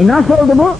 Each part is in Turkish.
E nasıl oldu bu?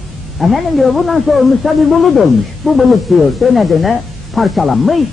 Efendim diyor bu nasıl olmuşsa bir bulut olmuş. Bu bulut diyor döne döne parçalanmış.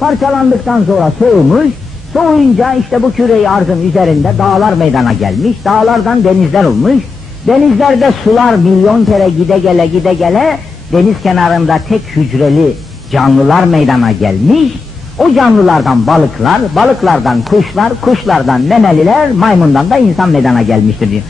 Parçalandıktan sonra soğumuş. Soğuyunca işte bu küreyi arzın üzerinde dağlar meydana gelmiş. Dağlardan denizler olmuş. Denizlerde sular milyon kere gide gele gide gele deniz kenarında tek hücreli canlılar meydana gelmiş. O canlılardan balıklar, balıklardan kuşlar, kuşlardan memeliler, maymundan da insan meydana gelmiştir diyor.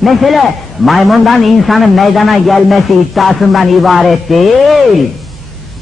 Mesele maymundan insanın meydana gelmesi iddiasından ibaret değil.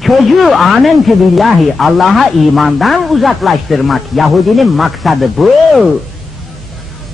Çocuğu amentü billahi Allah'a imandan uzaklaştırmak Yahudinin maksadı bu.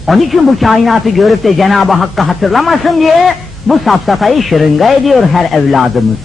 Onun için bu kainatı görüp de Cenab-ı Hakk'ı hatırlamasın diye bu safsatayı şırınga ediyor her evladımız.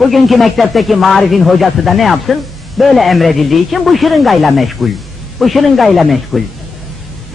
Bugünkü mektepteki marifin hocası da ne yapsın? Böyle emredildiği için bu şırıngayla meşgul. Bu şırıngayla meşgul.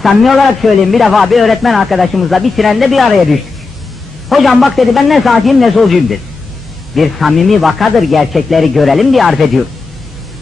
Samimi olarak söyleyeyim bir defa bir öğretmen arkadaşımızla bir trende bir araya düştük. Hocam bak dedi ben ne sağcıyım ne solcuyum dedi. Bir samimi vakadır gerçekleri görelim diye arz ediyor.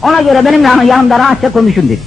Ona göre benim yan- yanımda rahatça konuşun dedi.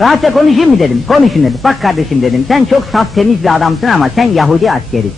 Rahatça konuşayım mı dedim. Konuşun dedi. Bak kardeşim dedim sen çok saf temiz bir adamsın ama sen Yahudi askerisin.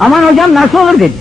Aman hocam nasıl olur dedi.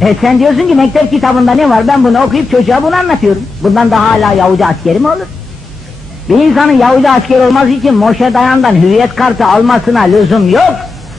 E sen diyorsun ki mektep kitabında ne var ben bunu okuyup çocuğa bunu anlatıyorum. Bundan daha hala Yahudi askeri mi olur? Bir insanın Yahudi askeri olması için Moşe Dayan'dan hüviyet kartı almasına lüzum yok.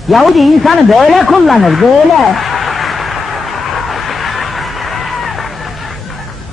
Yahudi insanı böyle kullanır, böyle.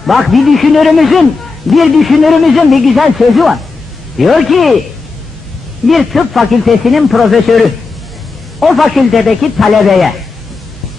Bak bir düşünürümüzün, bir düşünürümüzün bir güzel sözü var. Diyor ki, bir tıp fakültesinin profesörü, o fakültedeki talebeye,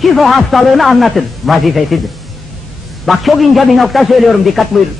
kifo hastalığını anlatır, vazifesidir. Bak çok ince bir nokta söylüyorum, dikkat buyurun.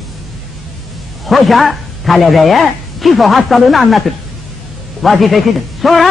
Hoca, talebeye kifo hastalığını anlatır. Vazifesidir. Sonra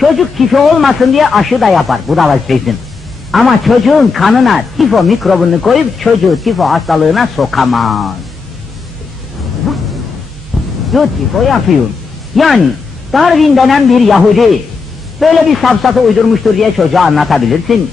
çocuk kifo olmasın diye aşı da yapar. Bu da vazifesidir. Ama çocuğun kanına tifo mikrobunu koyup çocuğu tifo hastalığına sokamaz. Bu, tifo yapıyor. Yani Darwin denen bir Yahudi böyle bir safsata uydurmuştur diye çocuğa anlatabilirsin.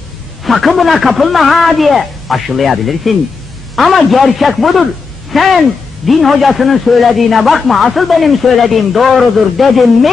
Sakın buna kapılma ha diye aşılayabilirsin. Ama gerçek budur. Sen din hocasının söylediğine bakma, asıl benim söylediğim doğrudur dedim mi,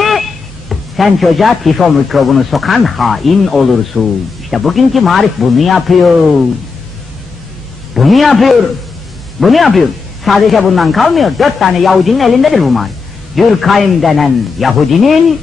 sen çocuğa tifo mikrobunu sokan hain olursun. İşte bugünkü marif bunu yapıyor. Bunu yapıyor. Bunu yapıyor. Sadece bundan kalmıyor. Dört tane Yahudinin elindedir bu marif. Dürkheim denen Yahudinin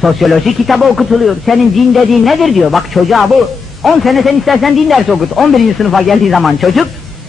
sosyoloji kitabı okutuluyor. Senin din dediğin nedir diyor. Bak çocuğa bu. 10 sene sen istersen din dersi okut. 11. sınıfa geldiği zaman çocuk.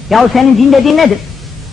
Yahu senin din dediğin nedir?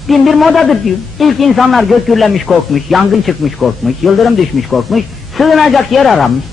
Din bir modadır diyor. İlk insanlar gök gürlemiş korkmuş, yangın çıkmış korkmuş, yıldırım düşmüş korkmuş, sığınacak yer aramış.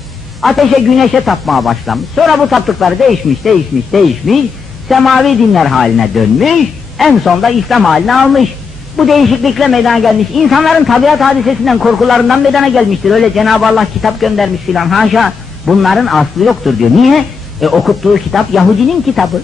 Ateşe güneşe tapmaya başlamış. Sonra bu taptıkları değişmiş, değişmiş, değişmiş. Semavi dinler haline dönmüş. En sonda İslam haline almış. Bu değişiklikle meydana gelmiş. İnsanların tabiat hadisesinden, korkularından meydana gelmiştir. Öyle Cenab-ı Allah kitap göndermiş filan. Haşa. Bunların aslı yoktur diyor. Niye? E okuttuğu kitap Yahudinin kitabı.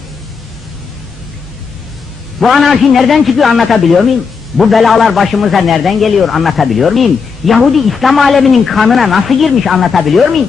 Bu anarşi nereden çıkıyor anlatabiliyor muyum? Bu belalar başımıza nereden geliyor anlatabiliyor muyum? Yahudi İslam aleminin kanına nasıl girmiş anlatabiliyor muyum?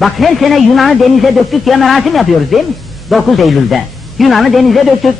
Bak her sene Yunan'ı denize döktük diye merasim yapıyoruz değil mi? 9 Eylül'de. Yunan'ı denize döktük.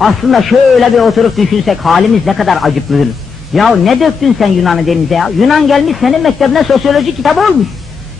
Aslında şöyle bir oturup düşünsek halimiz ne kadar acıklıdır. Ya ne döktün sen Yunan'ı denize ya? Yunan gelmiş senin mektebine sosyoloji kitabı olmuş.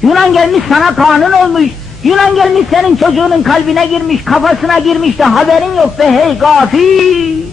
Yunan gelmiş sana kanun olmuş. Yunan gelmiş senin çocuğunun kalbine girmiş, kafasına girmiş de haberin yok be hey gafil.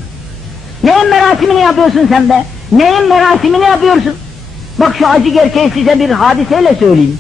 Neyin merasimini yapıyorsun sen be? Neyin merasimini yapıyorsun? Bak şu acı gerçeği size bir hadiseyle söyleyeyim.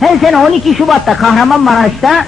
Her sene 12 Şubat'ta Kahramanmaraş'ta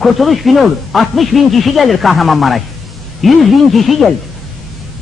Kurtuluş Günü olur. 60 bin kişi gelir Kahramanmaraş. 100 bin kişi gelir.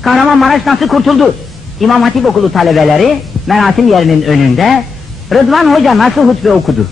Kahramanmaraş nasıl kurtuldu? İmam Hatip Okulu talebeleri merasim yerinin önünde Rıdvan Hoca nasıl hutbe okudu?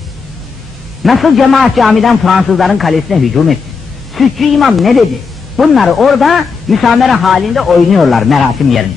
Nasıl cemaat camiden Fransızların kalesine hücum etti? Sütçü imam ne dedi? Bunları orada müsamere halinde oynuyorlar merasim yerine.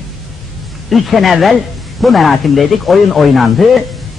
Üç sene evvel bu merasimdeydik, oyun oynandı.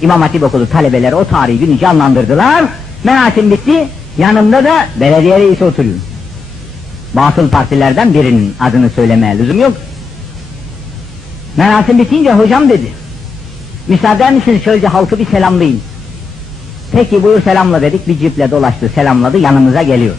İmam Hatip Okulu talebeleri o tarihi günü canlandırdılar. Merasim bitti, yanımda da belediye reisi oturuyor. Batıl partilerden birinin adını söylemeye lüzum yok. Merasim bitince hocam dedi. Müsaade misiniz şöyle halkı bir selamlayın. Peki buyur selamla dedik, bir ciple dolaştı, selamladı, yanımıza geliyor.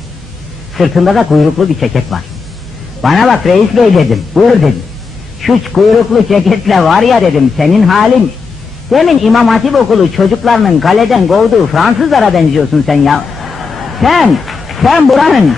Sırtında da kuyruklu bir ceket var. Bana bak reis bey dedim, buyur dedim. Şu kuyruklu ceketle var ya dedim, senin halin, Demin İmam Hatip okulu çocuklarının kaleden kovduğu Fransızlara benziyorsun sen ya. Sen, sen buranın,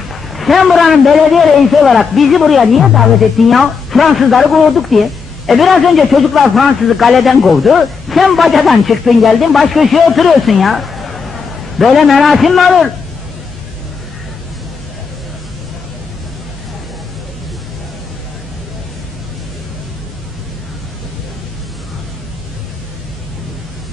sen buranın belediye reisi olarak bizi buraya niye davet ettin ya? Fransızları kovduk diye. E biraz önce çocuklar Fransızı kaleden kovdu, sen bacadan çıktın geldin başka şey oturuyorsun ya. Böyle merasim mi olur?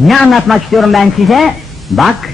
Ne anlatmak istiyorum ben size? Bak,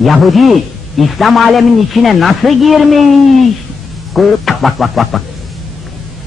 Yahudi İslam aleminin içine nasıl girmiş? Bak bak bak bak bak.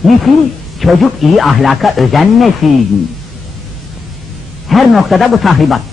Niçin? Çocuk iyi ahlaka özenmesin. Her noktada bu tahribat.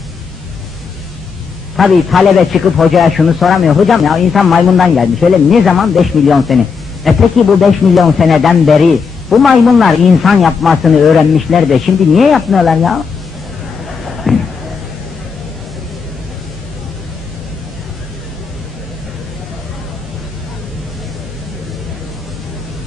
Tabii talebe çıkıp hocaya şunu soramıyor. Hocam ya insan maymundan gelmiş. Öyle ne zaman? 5 milyon sene. E peki bu 5 milyon seneden beri bu maymunlar insan yapmasını öğrenmişler de şimdi niye yapmıyorlar ya?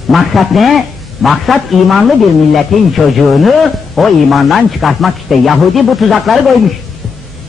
Maksat ne? Maksat imanlı bir milletin çocuğunu o imandan çıkartmak işte. Yahudi bu tuzakları koymuş.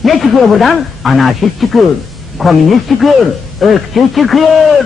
Ne çıkıyor buradan? Anarşist çıkıyor, komünist çıkıyor, ırkçı çıkıyor.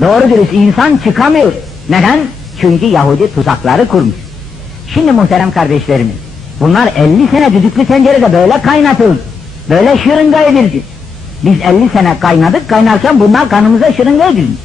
Doğru dürüst insan çıkamıyor. Neden? Çünkü Yahudi tuzakları kurmuş. Şimdi muhterem kardeşlerimiz, bunlar 50 sene düdüklü tencerede böyle kaynatıldı. Böyle şırınga edildi. Biz 50 sene kaynadık, kaynarken bunlar kanımıza şırınga edildi.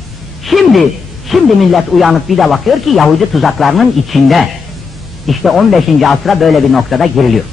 Şimdi, şimdi millet uyanıp bir de bakıyor ki Yahudi tuzaklarının içinde. İşte 15. asra böyle bir noktada giriliyor.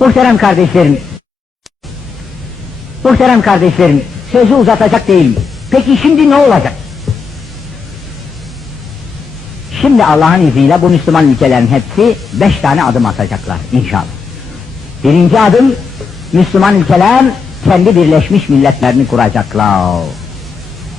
Muhterem kardeşlerim, muhterem kardeşlerim, sözü uzatacak değilim. Peki şimdi ne olacak? Şimdi Allah'ın izniyle bu Müslüman ülkelerin hepsi beş tane adım atacaklar inşallah. Birinci adım, Müslüman ülkeler kendi birleşmiş milletlerini kuracaklar.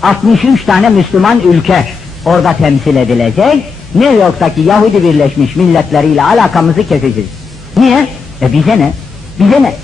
63 tane Müslüman ülke orada temsil edilecek. New York'taki Yahudi Birleşmiş Milletleriyle alakamızı keseceğiz. Niye? E bize ne? Bize ne?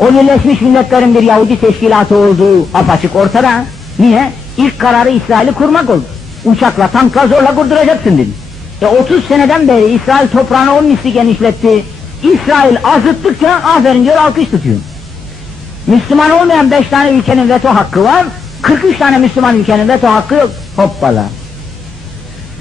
O Birleşmiş Milletler'in bir Yahudi teşkilatı olduğu apaçık ortada. Niye? İlk kararı İsrail'i kurmak oldu. Uçakla, tankla zorla kurduracaksın dedi. E 30 seneden beri İsrail toprağını on misli genişletti. İsrail azıttıkça aferin diyor alkış tutuyor. Müslüman olmayan 5 tane ülkenin veto hakkı var. 43 tane Müslüman ülkenin veto hakkı yok. Hoppala.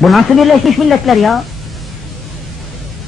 Bu nasıl Birleşmiş Milletler ya?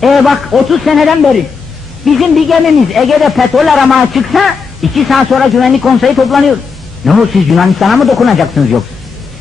E bak 30 seneden beri bizim bir gemimiz Ege'de petrol aramaya çıksa iki saat sonra güvenlik konseyi toplanıyor. Ne o siz Yunanistan'a mı dokunacaksınız yoksa?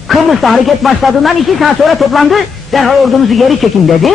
Kıbrıs'ta hareket başladığından iki saat sonra toplandı. Derhal ordunuzu geri çekin dedi.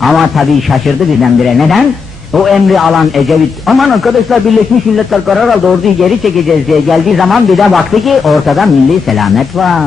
Ama tabii şaşırdı birdenbire. Neden? O emri alan Ecevit, aman arkadaşlar Birleşmiş Milletler karar aldı orduyu geri çekeceğiz diye geldiği zaman bir de baktı ki ortada milli selamet var.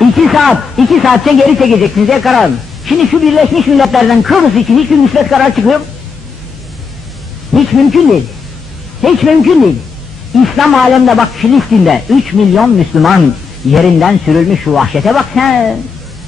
İki saat, iki saatçe geri çekeceksiniz diye karar. Şimdi şu Birleşmiş Milletler'den Kıbrıs için hiçbir müsbet karar çıkıyor. Hiç mümkün değil. Hiç mümkün değil. İslam aleminde bak Filistin'de 3 milyon Müslüman yerinden sürülmüş şu vahşete bak sen.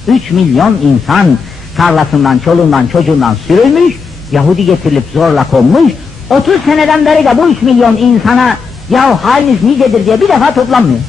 3 milyon insan tarlasından, çoluğundan, çocuğundan sürülmüş, Yahudi getirilip zorla konmuş. 30 seneden beri de bu 3 milyon insana ya haliniz nicedir diye bir defa toplanmıyor.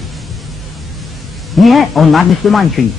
Niye? Onlar Müslüman çünkü.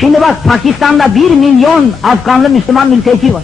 Şimdi bak Pakistan'da 1 milyon Afganlı Müslüman mülteci var.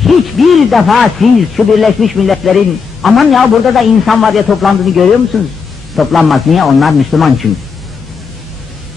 Hiçbir defa siz şu Birleşmiş Milletler'in aman ya burada da insan var ya toplandığını görüyor musunuz? Toplanmaz. Niye? Onlar Müslüman çünkü.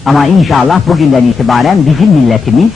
Ama inşallah bugünden itibaren bizim milletimiz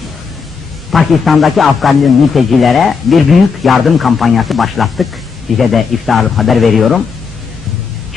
Pakistan'daki Afganlı mültecilere bir büyük yardım kampanyası başlattık. Size de iftarlı haber veriyorum.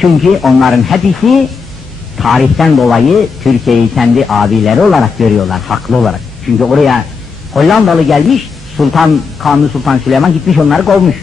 Çünkü onların hepsi tarihten dolayı Türkiye'yi kendi abileri olarak görüyorlar, haklı olarak. Çünkü oraya Hollandalı gelmiş, Sultan Kanuni Sultan Süleyman gitmiş onları kovmuş.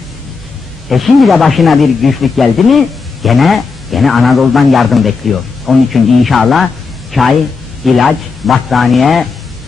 E şimdi de başına bir güçlük geldi mi gene gene Anadolu'dan yardım bekliyor. Onun için inşallah çay, ilaç, battaniye,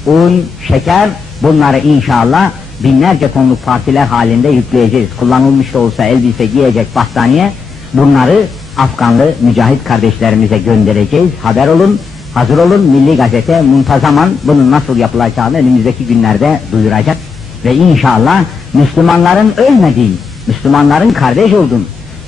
un, şeker bunları inşallah binlerce tonluk partiler halinde yükleyeceğiz. Kullanılmış da olsa elbise giyecek battaniye bunları Afganlı mücahit kardeşlerimize göndereceğiz. Haber olun, hazır olun. Milli Gazete muntazaman bunun nasıl yapılacağını önümüzdeki günlerde duyuracak. Ve inşallah Müslümanların ölmediği, Müslümanların kardeş olduğunu,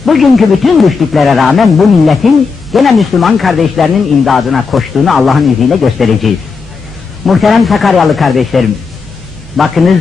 bugünkü bütün güçlüklere rağmen bu milletin gene Müslüman kardeşlerinin imdadına koştuğunu Allah'ın izniyle göstereceğiz. Muhterem Sakaryalı kardeşlerim, bakınız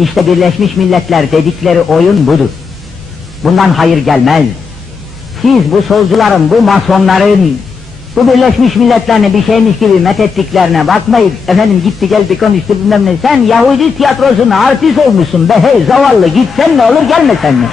işte Birleşmiş Milletler dedikleri oyun budur. Bundan hayır gelmez. Siz bu solcuların, bu masonların, bu Birleşmiş Milletler'ine bir şeymiş gibi methettiklerine bakmayıp, efendim gitti geldi konuştu bilmem ne, sen Yahudi tiyatrosunda artist olmuşsun be hey zavallı, gitsen ne olur gelmesen mi?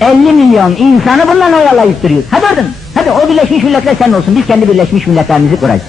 ...50 milyon insanı bundan oyalayıp duruyor. Hadi oradan, hadi o Birleşmiş Milletler sen olsun, biz kendi Birleşmiş Milletlerimizi kuracağız.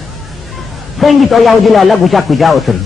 Sen git o Yahudilerle kucak kucağa oturun.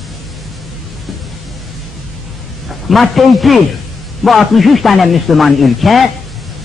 Madde 2. Bu 63 tane Müslüman ülke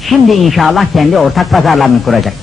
şimdi inşallah kendi ortak pazarlarını kuracak.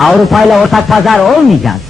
Avrupa ile ortak pazar olmayacağız.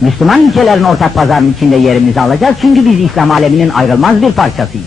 Müslüman ülkelerin ortak pazarının içinde yerimizi alacağız çünkü biz İslam aleminin ayrılmaz bir parçasıyız.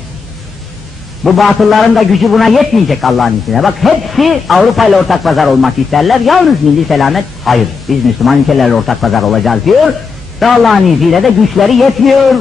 Bu batılların da gücü buna yetmeyecek Allah'ın izniyle. Bak hepsi Avrupa ile ortak pazar olmak isterler. Yalnız milli selamet hayır. Biz Müslüman ülkelerle ortak pazar olacağız diyor. Ve Allah'ın izniyle de güçleri yetmiyor.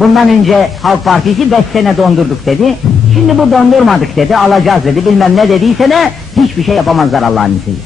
Bundan önce Halk Partisi beş sene dondurduk dedi. Şimdi bu dondurmadık dedi, alacağız dedi. Bilmem ne dediyse de hiçbir şey yapamazlar Allah'ın izniyle.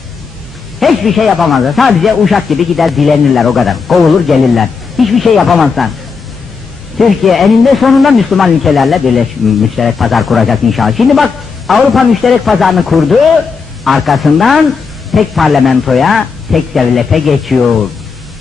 Hiçbir şey yapamazlar. Sadece uşak gibi gider dilenirler o kadar. Kovulur gelirler. Hiçbir şey yapamazlar. Türkiye eninde sonunda Müslüman ülkelerle birleş müşterek pazar kuracak inşallah. Şimdi bak Avrupa müşterek pazarını kurdu. Arkasından tek parlamentoya, tek devlete geçiyor.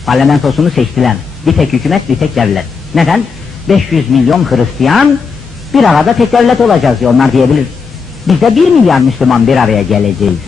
Parlamentosunu seçtiler. Bir tek hükümet, bir tek devlet. Neden? 500 milyon Hristiyan bir arada tek devlet olacağız diye onlar diyebilir. Biz de 1 milyar Müslüman bir araya geleceğiz.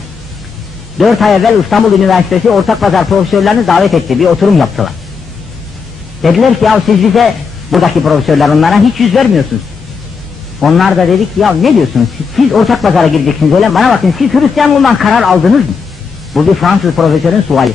Dört ay evvel İstanbul Üniversitesi ortak pazar profesörlerini davet etti. Bir oturum yaptılar. Dediler ki ya siz bize buradaki profesörler onlara hiç yüz vermiyorsunuz. Onlar da dedik ya ne diyorsunuz siz, siz ortak pazara gireceksiniz öyle bana bakın siz Hristiyan olman karar aldınız mı? Bu bir Fransız profesörün suali.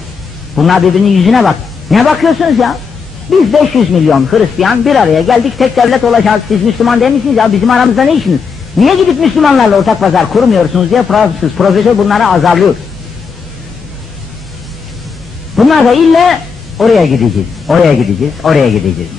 Bunlar birbirinin yüzüne bak. Ne bakıyorsunuz ya? Biz 500 milyon Hristiyan bir araya geldik tek devlet olacağız. Siz Müslüman değil misiniz ya bizim aramızda ne işiniz? Niye gidip Müslümanlarla ortak pazar kurmuyorsunuz diye Fransız profesör bunlara azarlıyor. Bunlar da illa oraya gideceğiz, oraya gideceğiz, oraya gideceğiz.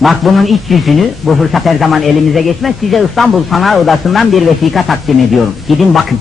Bak bunun iç yüzünü, bu fırsat her zaman elimize geçmez, size İstanbul Sanayi Odası'ndan bir vesika takdim ediyorum. Gidin bakın.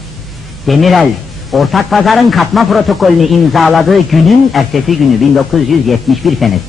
Demirel, ortak pazarın katma protokolünü imzaladığı günün ertesi günü 1971 senesi.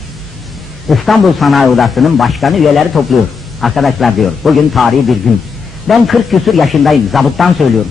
İstanbul Sanayi Odası'nın başkanı üyeleri topluyor. Arkadaşlar diyor, bugün tarihi bir gün. Ben 40 küsur yaşındayım, zabıttan söylüyorum.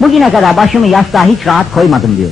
Bugüne kadar başımı yastığa hiç rahat koymadım diyor.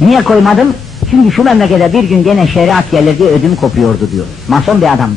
Niye koymadım? Çünkü şu memlekete bir gün gene şeriat gelir diye ödüm kopuyordu diyor. Mason bir adam.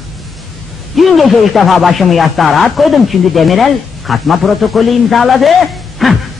Dün gece ilk defa başımı yastığa rahat koydum çünkü Demirel katma protokolü imzaladı.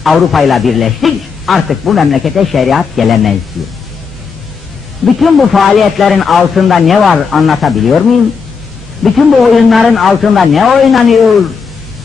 Avrupa ile birleştik. Artık bu memlekete şeriat gelemez diyor. Bütün bu faaliyetlerin altında ne var anlatabiliyor muyum? Bütün bu oyunların altında ne oynanıyor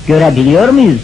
görebiliyor muyuz?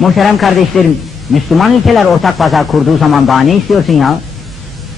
Muhterem kardeşlerim, Müslüman ülkeler ortak pazar kurduğu zaman daha ne istiyorsun ya?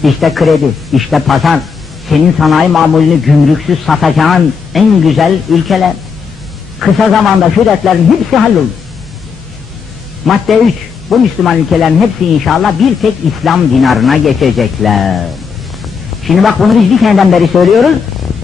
İşte kredi, işte pazar, senin sanayi mamulünü gümrüksüz satacağın en güzel ülkeler. Kısa zamanda şu dertlerin hepsi hallolur. Madde 3, bu Müslüman ülkelerin hepsi inşallah bir tek İslam dinarına geçecekler. Şimdi bak bunu biz bir seneden beri söylüyoruz.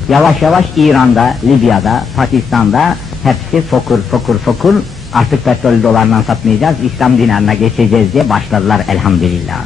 Yavaş yavaş İran'da, Libya'da, Pakistan'da hepsi fokur fokur fokur artık petrol dolarından satmayacağız, İslam dinarına geçeceğiz diye başladılar elhamdülillah.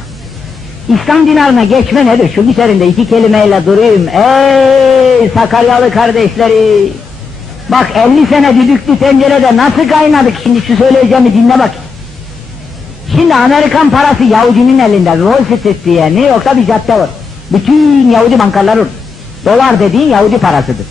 İslam dinarına geçme nedir? Şu üzerinde iki kelimeyle durayım. Ey Sakaryalı kardeşleri! Bak 50 sene düdüklü tencerede nasıl kaynadık şimdi şu söyleyeceğimi dinle bak. Şimdi Amerikan parası Yahudinin elinde. Wall Street diye New York'ta bir cadde var. Bütün Yahudi bankaları var. Dolar dediğin Yahudi parasıdır.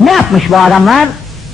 Ne yapmış bu adamlar?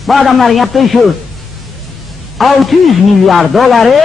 Bu adamların yaptığı şu. 600 milyar doları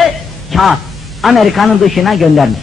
kağıt Amerika'nın dışına göndermiş.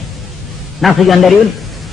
Nasıl gönderiyor?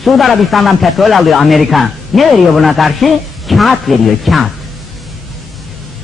Suudi Arabistan'dan petrol alıyor Amerika. Ne veriyor buna karşı? Kağıt veriyor, kağıt.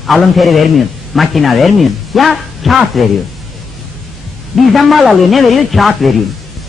Alın teri vermiyor, makina vermiyor. Ya kağıt veriyor. Bizden mal alıyor, ne veriyor? Kağıt veriyor.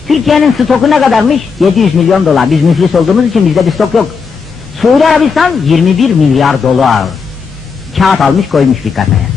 Türkiye'nin stoku ne kadarmış? 700 milyon dolar. Biz müflis olduğumuz için bizde bir stok yok. Suudi Arabistan 21 milyar dolar. Kağıt almış koymuş bir kasaya.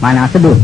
Manası bu.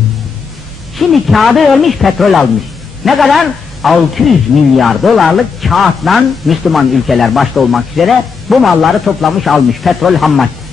Şimdi kağıdı vermiş petrol almış. Ne kadar? 600 milyar dolarlık kağıtla Müslüman ülkeler başta olmak üzere bu malları toplamış almış petrol ham madde.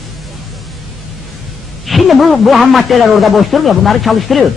Şimdi bu, bu ham maddeler orada boş durmuyor, bunları çalıştırıyor.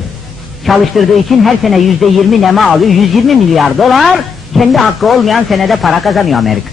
Çalıştırdığı için her sene yüzde yirmi nema alıyor, 120 milyar dolar kendi hakkı olmayan senede para kazanıyor Amerika.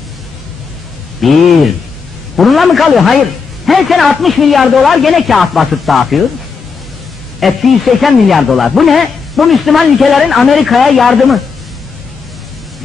Bir. Bununla mı kalıyor? Hayır. Her sene 60 milyar dolar gene kağıt basıp dağıtıyor. Etti 180 milyar dolar. Bu ne? Bu Müslüman ülkelerin Amerika'ya yardımı.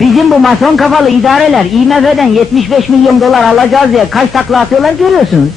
Bizim bu mason kafalı idareler IMF'den 75 milyon dolar alacağız diye kaç takla atıyorlar görüyorsunuz.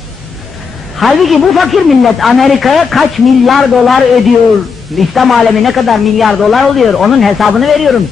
Halbuki bu fakir millet Amerika'ya kaç milyar dolar ödüyor. İslam alemi ne kadar milyar dolar oluyor onun hesabını veriyorum.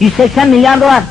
180 milyar dolar.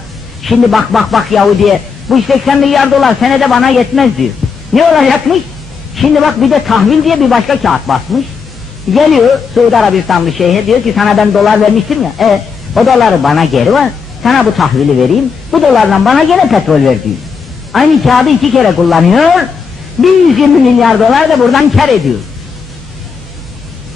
Şimdi bak bak bak Yahudi'ye bu 180 milyar dolar senede bana yetmez diyor. Ne olacakmış? Şimdi bak bir de tahvil diye bir başka kağıt basmış. Geliyor Suudi Arabistanlı şeyhe diyor ki sana ben dolar vermiştim ya. E, o doları bana geri ver. Sana bu tahvili vereyim. Bu dolarla bana gene petrol ver diyor. Aynı kağıdı iki kere kullanıyor. 120 milyar dolar da buradan kar ediyor.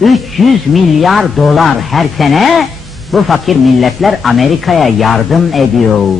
300 milyar dolar her sene bu fakir milletler Amerika'ya yardım ediyor.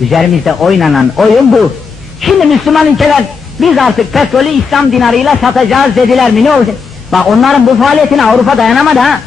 Üzerimizde oynanan oyun bu. Şimdi Müslüman ülkeler biz artık petrolü İslam dinarıyla satacağız dediler mi ne olacak? Bak onların bu faaliyetine Avrupa dayanamadı ha.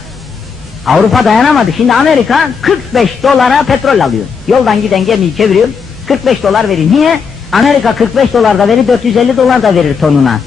Avrupa dayanamadı. Şimdi Amerika 45 dolara petrol alıyor. Yoldan giden gemiyi çeviriyor. 45 dolar veriyor. Niye? Amerika 45 dolar da verir, 450 dolar da verir tonuna.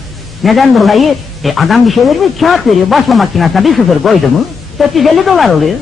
Neden dolayı? E adam bir şey veriyor, kağıt veriyor. Basma makinesine bir sıfır koydu mu 450 dolar oluyor.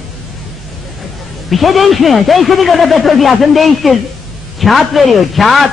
Bir şey değişmiyor. Sen istediğin kadar petrol fiyatını değiştir. Kağıt veriyor, kağıt.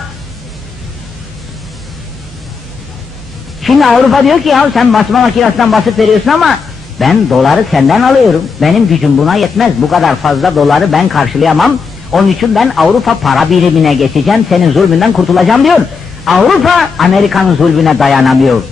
Şimdi Avrupa diyor ki ya sen basma makinesinden basıp veriyorsun ama ben doları senden alıyorum. Benim gücüm buna yetmez. Bu kadar fazla doları ben karşılayamam. Onun için ben Avrupa para birimine geçeceğim. Senin zulmünden kurtulacağım diyor. Avrupa Amerika'nın zulmüne dayanamıyor.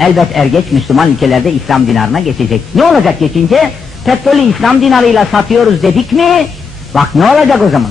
Elbet er geç Müslüman ülkelerde İslam dinarına geçecek. Ne olacak geçince? Petrolü İslam dinarıyla satıyoruz dedik mi? Bak ne olacak o zaman?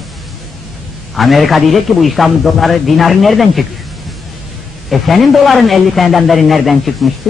Amerika diyecek ki bu İslam doları dinarı nereden çıktı? E senin doların 50 seneden beri nereden çıkmıştı?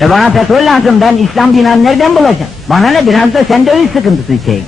E bana petrol lazım ben İslam dinarını nereden bulacağım? Bana ne biraz da sen döviz sıkıntısı çek.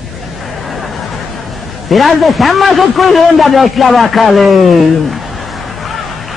Biraz da sen mazot kuyruğunda bekle bakalım.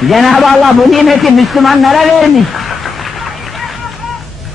Cenab-ı Allah bu nimeti Müslümanlara vermiş.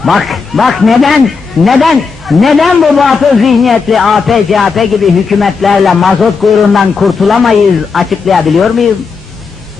Bak, bak neden, neden, neden bu batıl zihniyetli AP, CHP gibi hükümetlerle mazot kuyruğundan kurtulamayız açıklayabiliyor muyum?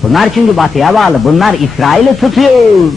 Bunlar çünkü batıya bağlı, bunlar İsrail'i tutuyor.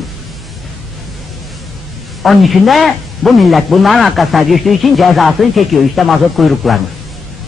Onun için de bu millet bunların arkasına düştüğü için cezasını çekiyor. İşte mazot kuyruklarımız.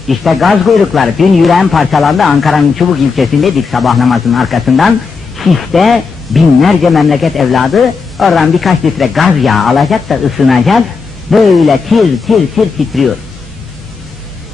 İşte gaz kuyrukları. Dün yüreğim parçalandı Ankara'nın Çubuk ilçesindeydik sabah namazının arkasından. Siste binlerce memleket evladı oradan birkaç litre gaz yağı alacak da ısınacak. Böyle tir tir tir titriyor.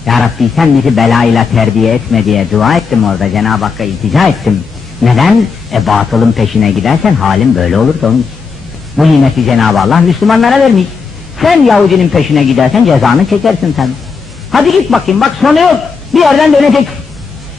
Ya Rabbi sen bizi belayla terbiye etme diye dua ettim orada Cenab-ı Hakk'a iltica ettim. Neden? E batılın peşine gidersen halin böyle olur da onun için. Bu nimeti Cenab-ı Allah Müslümanlara vermiş. Sen Yahudinin peşine gidersen cezanı çekersin tabi. Hadi git bakayım bak sonu yok. Bir yerden dönecek.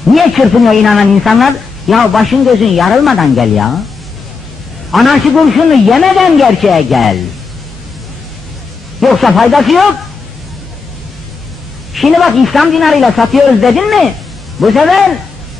Niye çırpınıyor inanan insanlar? Ya başın gözün yarılmadan gel ya. Anarşi kurşunu yemeden gerçeğe gel. Yoksa faydası yok. Şimdi bak İslam dinarıyla satıyoruz dedin mi? Bu sefer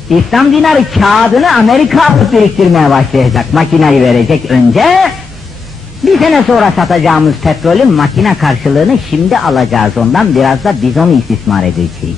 İslam dinarı kağıdını Amerika biriktirmeye başlayacak. Makinayı verecek önce. Bir sene sonra satacağımız petrolün makine karşılığını şimdi alacağız ondan. Biraz da biz onu istismar edeceğiz.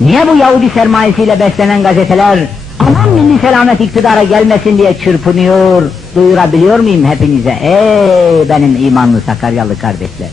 Niye bu Yahudi sermayesiyle beslenen gazeteler aman milli selamet iktidara gelmesin diye çırpınıyor, duyurabiliyor muyum hepinize? Ey benim imanlı Sakaryalı kardeşler!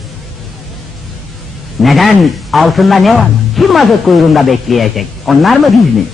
Neden? Altında ne var? Kim mazot kuyruğunda bekleyecek? Onlar mı biz mi?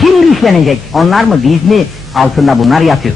Kim güçlenecek? Onlar mı biz mi? Altında bunlar yatıyor.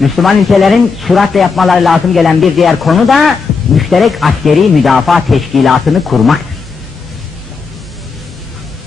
Müslüman ülkelerin süratle yapmaları lazım gelen bir diğer konu da müşterek askeri müdafaa teşkilatını kurmaktır.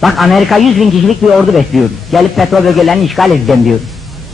Bak Amerika 100 bin kişilik bir ordu besliyor. Gelip petrol bölgelerini işgal edeceğim diyor.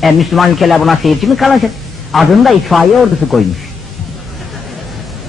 E Müslüman ülkeler buna seyirci mi kalacak? Adını da itfaiye ordusu koymuş.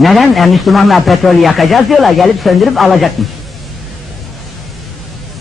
Neden? E Müslümanlar petrolü yakacağız diyorlar, gelip söndürüp alacakmış.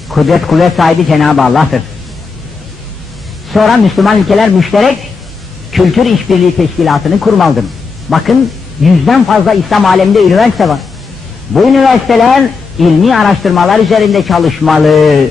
Kudret kuvvet sahibi Cenab-ı Allah'tır. Sonra Müslüman ülkeler müşterek kültür işbirliği teşkilatını kurmalıdır. Bakın yüzden fazla İslam aleminde üniversite var. Bu üniversiteler ilmi araştırmalar üzerinde çalışmalı.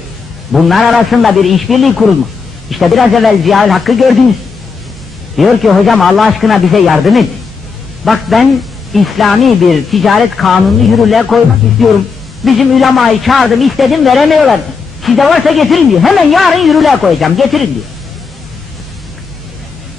Bunlar arasında bir işbirliği kurulmalı. İşte biraz evvel Ziyaül Hakkı gördünüz. Diyor ki hocam Allah aşkına bize yardım et. Bak ben İslami bir ticaret kanunu yürürlüğe koymak istiyorum. Bizim ulemayı çağırdım istedim veremiyorlar. Sizde varsa getirin diyor. Hemen yarın yürürlüğe koyacağım getirin diyor.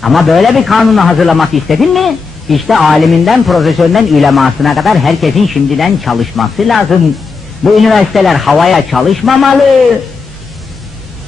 Ama böyle bir kanunu hazırlamak istedin mi? İşte aliminden, profesöründen, ülemasına kadar herkesin şimdiden çalışması lazım. Bu üniversiteler havaya çalışmamalı.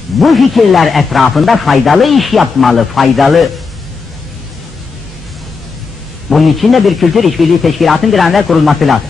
Bu fikirler etrafında faydalı iş yapmalı, faydalı. Bunun için de bir kültür işbirliği teşkilatının bir an evvel kurulması lazım.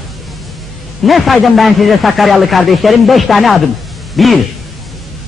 Ne saydım ben size Sakaryalı kardeşlerim? Beş tane adım. Bir,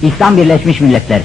İslam Birleşmiş Milletleri.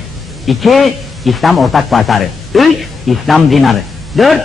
İki, İslam Ortak Pazarı. Üç, İslam Dinarı. Dört,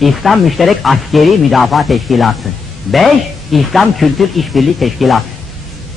İslam Müşterek Askeri Müdafaa Teşkilatı. Beş, İslam Kültür İşbirliği Teşkilatı.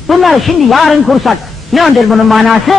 Bunları şimdi yarın kursak, nedir bunun manası?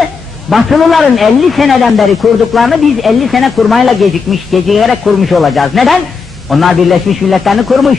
Batılıların 50 seneden beri kurduklarını biz 50 sene kurmayla gecikmiş, gecikerek kurmuş olacağız. Neden? Onlar Birleşmiş Milletlerini kurmuş.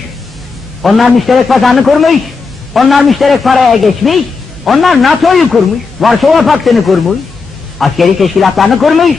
Onlar müşterek pazarını kurmuş. Onlar müşterek paraya geçmiş. Onlar NATO'yu kurmuş. Varsova Paktı'nı kurmuş. Askeri teşkilatlarını kurmuş.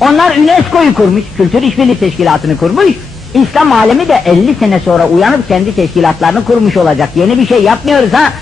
Onlar UNESCO'yu kurmuş. Kültür İşbirliği Teşkilatı'nı kurmuş. İslam alemi de 50 sene sonra uyanıp kendi teşkilatlarını kurmuş olacak. Yeni bir şey yapmıyoruz ha.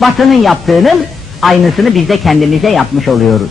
Batı'nın yaptığının aynısını biz de kendimize yapmış oluyoruz.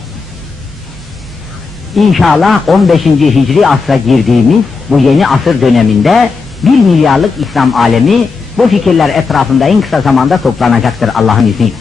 İnşallah 15. Hicri asra girdiğimiz bu yeni asır döneminde bir milyarlık İslam alemi bu fikirler etrafında en kısa zamanda toplanacaktır Allah'ın izniyle.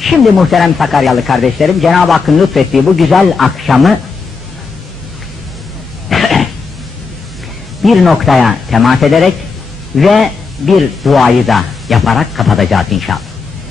Şimdi muhterem Sakaryalı kardeşlerim Cenab-ı Hakk'ın lütfettiği bu güzel akşamı bir noktaya temas ederek ve bir duayı da yaparak kapatacağız inşallah.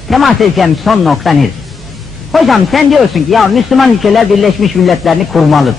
Temas edeceğim son nokta nedir? Hocam sen diyorsun ki ya Müslüman ülkeler Birleşmiş Milletlerini kurmalıdır.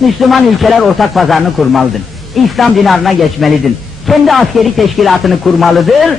Müslüman ülkeler ortak pazarını kurmalıdır. İslam dinarına geçmelidir. Kendi askeri teşkilatını kurmalıdır.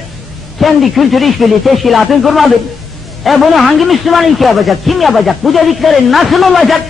Kendi kültür işbirliği teşkilatını kurmalıdır. E bunu hangi Müslüman ülke yapacak? Kim yapacak? Bu dedikleri nasıl olacak?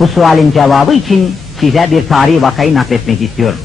Bu sualin cevabı için size bir tarihi vakayı nakletmek istiyorum.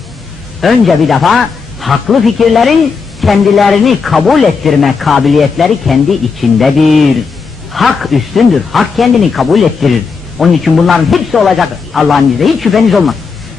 Önce bir defa haklı fikirlerin kendilerini kabul ettirme kabiliyetleri kendi içindedir. Hak üstündür, hak kendini kabul ettirir. Onun için bunların hepsi olacak Allah'ın izniyle, hiç şüpheniz olmaz.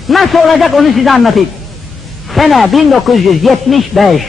Nasıl olacak onu size anlatayım. Sene 1975.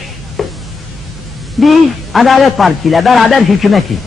Biz Adalet Partisi ile beraber hükümetiz.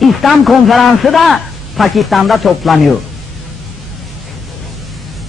İslam konferansı da Pakistan'da toplanıyor.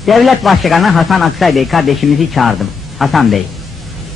Devlet Başkanı Hasan Aksay Bey kardeşimizi çağırdım. Hasan Bey,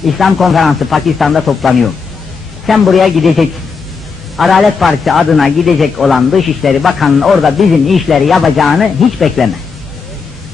İslam konferansı Pakistan'da toplanıyor. Sen buraya gideceksin. Adalet Partisi adına gidecek olan Dışişleri Bakanı'nın orada bizim işleri yapacağını hiç bekleme.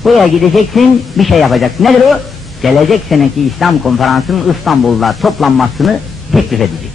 Buraya gideceksin, bir şey yapacaksın. Nedir o? Gelecek seneki İslam konferansının İstanbul'da toplanmasını teklif edecek.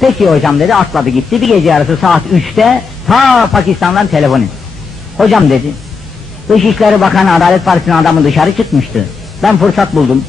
Peki hocam dedi, atladı gitti. Bir gece yarısı saat 3'te ta Pakistan'dan telefon etti. Hocam dedi, Dışişleri Bakanı Adalet Partisi'nin adamı dışarı çıkmıştı. Ben fırsat buldum.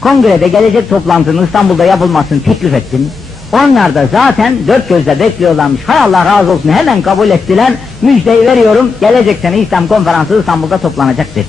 Kongrede gelecek toplantının İstanbul'da yapılmasını teklif ettim. Onlar da zaten dört gözle bekliyorlarmış. Hay Allah razı olsun hemen kabul ettiler. Müjdeyi veriyorum. Gelecek sene İslam konferansı İstanbul'da toplanacaktır.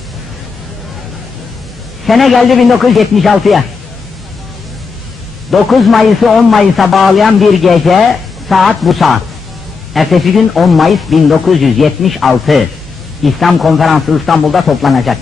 Sene geldi 1976'ya. 9 Mayıs'ı 10 Mayıs'a bağlayan bir gece saat bu saat. Ertesi gün 10 Mayıs 1976. İslam konferansı İstanbul'da toplanacak.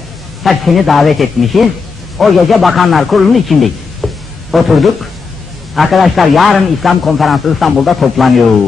Hepsini davet etmişiz. O gece bakanlar kurulunun içindeyiz. Oturduk. Arkadaşlar yarın İslam konferansı İstanbul'da toplanıyor.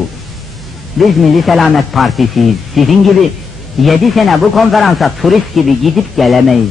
Biz Milli Selamet Partisiyiz. Sizin gibi yedi sene bu konferansa turist gibi gidip gelemeyiz.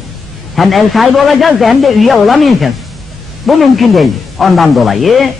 Hem ev sahibi olacağız hem de üye olamayacağız. Bu mümkün değil. Ondan dolayı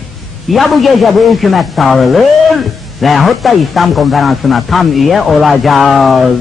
ya bu gece bu hükümet dağılır veyahut da İslam konferansına tam üye olacağız.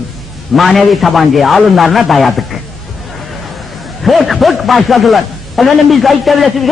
Manevi tabancayı alınlarına dayadık. Hık hık başladılar. Efendim biz layık devletiz.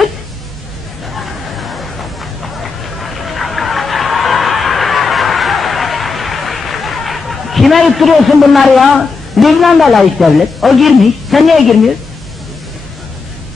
Kime yutturuyorsun bunları ya? Lübnan da layık devlet. O girmiş. Sen niye girmiyorsun?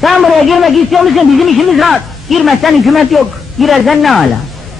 Sen buraya girmek istiyor musun? Bizim işimiz rahat. Girmezsen hükümet yok. Girersen ne hala?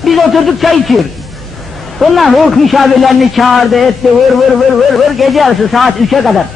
Biz oturduk çay içiyoruz. Bunlar hukuk müşavirlerini çağırdı etti vır vır vır vır vır gece yarısı saat 3'e kadar.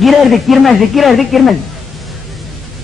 Girerdik girmezdik girerdik girmezdik.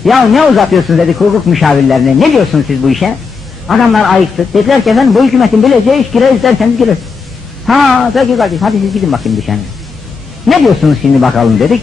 Ya ne uzatıyorsunuz dedik hukuk müşavirlerine. Ne diyorsunuz siz bu işe? Adamlar ayıktı. Dediler ki efendim bu hükümetin bileceği iş girer isterseniz girer. Ha peki kardeşim hadi siz gidin bakayım dışarı. Ne diyorsunuz şimdi bakalım dedik.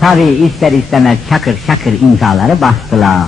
Tabi ister istemez çakır çakır imzaları bastılar.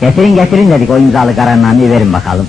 Getirin getirin dedik o imzalı kararnameyi verin bakalım.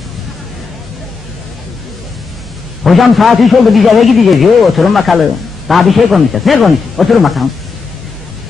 Hocam saat üç oldu biz eve gideceğiz. Yo oturun bakalım. Daha bir şey konuşacağız. Ne konuşacağız? Oturun bakalım.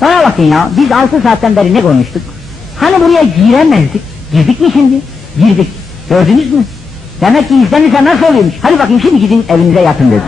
Bana bakın ya biz altı saatten beri ne konuştuk? Hani buraya giremezdik. Girdik mi şimdi? Girdik. Gördünüz mü? Demek ki izlenirse nasıl oluyormuş? Hadi bakayım şimdi gidin evinize yatın dedi.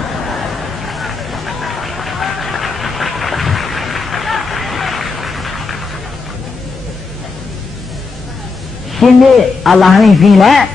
Şimdi Allah'ın izniyle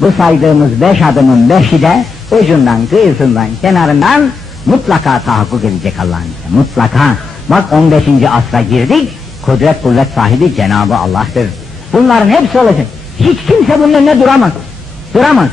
bu saydığımız beş adımın beşi de ucundan, kıyısından, kenarından mutlaka tahakkuk edecek Allah'ın izniyle. Mutlaka. Bak 15. asra girdik, kudret kuvvet sahibi Cenabı Allah'tır. Bunların hepsi olacak. Hiç kimse bunun önüne duramaz. Duramaz.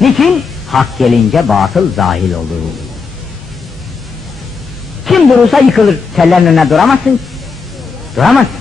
Niçin? Hak gelince batıl zahil olur. Kim durursa yıkılır. Sellerin önüne duramazsın. Duramazsın.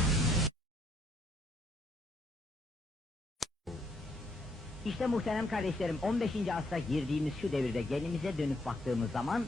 İşte muhterem kardeşlerim 15. asra girdiğimiz şu devirde genimize dönüp baktığımız zaman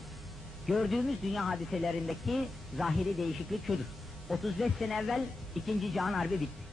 gördüğümüz dünya hadiselerindeki zahiri değişiklik şudur. 35 sene evvel 2. Cihan Harbi bitti.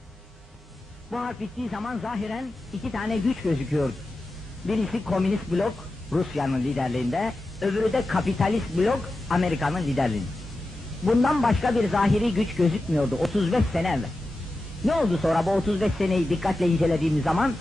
Bu harp bittiği zaman zahiren iki tane güç gözüküyordu. Birisi komünist blok Rusya'nın liderliğinde, öbürü de kapitalist blok Amerika'nın liderliğinde. Bundan başka bir zahiri güç gözükmüyordu 35 sene evvel. Ne oldu sonra bu 35 seneyi dikkatle incelediğimiz zaman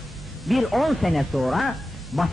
bir 10 sene sonra Batı